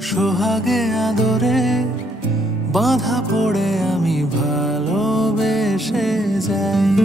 সোহাগে আদরে বাঁধা পড়ে আমি ভালোবেসে যাই।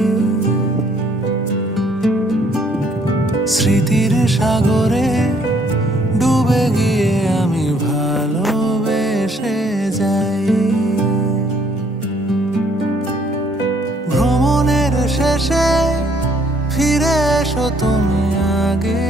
স্মৃতির সাগরে ডুবে গিয়ে আমি ভালোবেসে যাই। ভ্রমণের শেষে ফিরে এসো তুমি আগের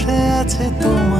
বসে আছে তোমার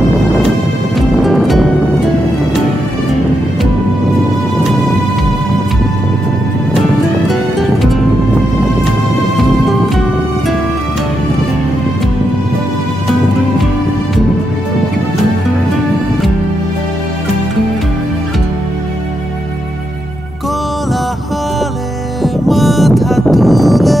तूने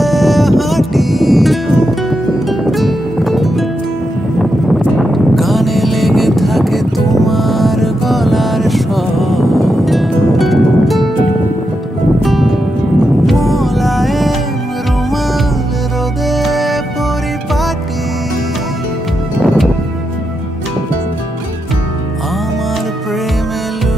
हटी।